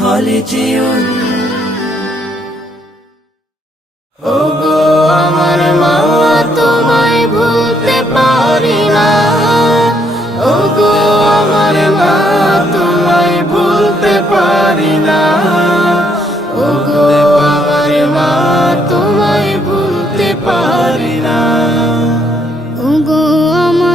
holy Union.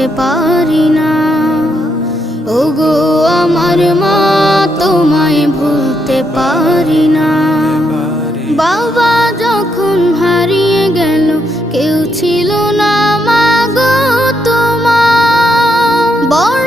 ভুলতে পারি না। ওগো, আমার মা তোমায় ভুলতে পারি না। বাবা যখন হারিয়ে গেল, কেউ ছিল না মাগো তোমার।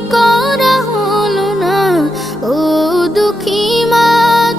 করা হলো না। ও দুঃখী মা,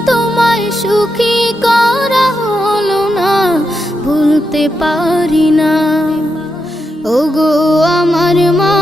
তোমায় সুখী করা হলো না। ভুলতে পারি না। ওগো আমার মা,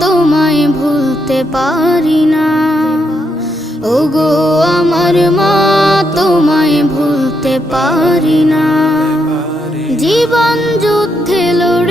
তোমায় ভুলতে পারি না। ওগো আমার মা, তোমায় ভুলতে পারি না। জীবন যুদ্ধে লড়ে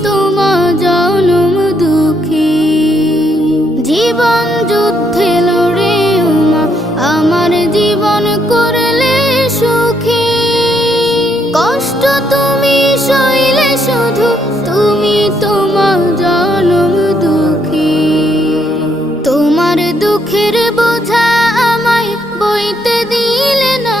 দুঃখের বোঝা আমায় বইতে দিলে না।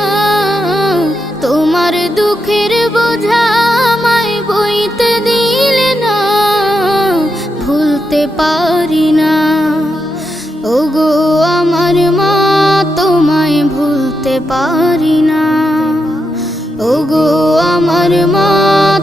তোমার দুঃখের বোঝা আমায় বইতে দিলে না। ভুলতে পারি না। ওগো, আমার মা, তোমায় ভুলতে পারি না। ওগো, আমার মা,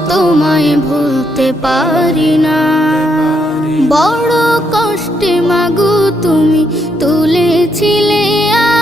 তোমায় ভুলতে পারি না। বড় কষ্টে মাগো তুমি তুলেছিলে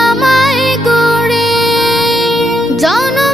আমায় গড়ে। জনম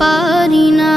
পারি না।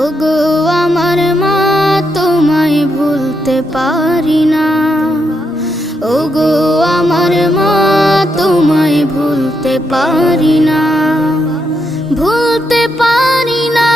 ওগো, আমার মা তোমায় ভুলতে পারি না। ওগো, আমার মা তোমায় ভুলতে পারি না। ভুলতে পারি না,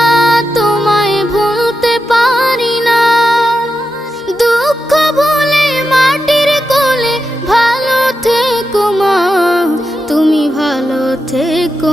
তোমায় ভুলতে পারি না। দুঃখ ভুলে মাটির কোলে ভালো থেকো মা, তুমি ভালো থেকো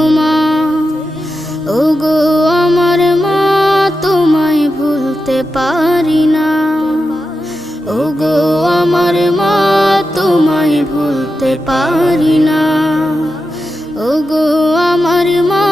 পারি না। ওগো, আমার মা তোমায় ভুলতে পারি না। ওগো, আমার মা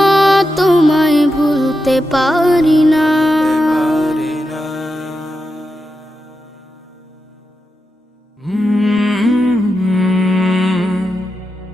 তোমায় ভুলতে পারি না।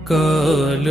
কাল